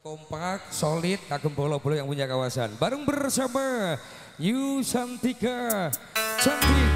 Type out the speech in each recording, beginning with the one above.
Kompak, solid, kagum bolo-bolo yang punya kawasan. Bareng bersama Yu Santika, cantik,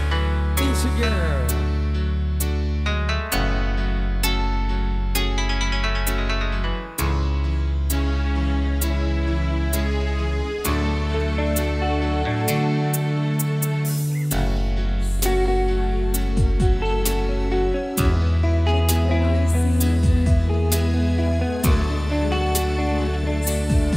easy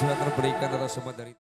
sudah terberikan atas semua dari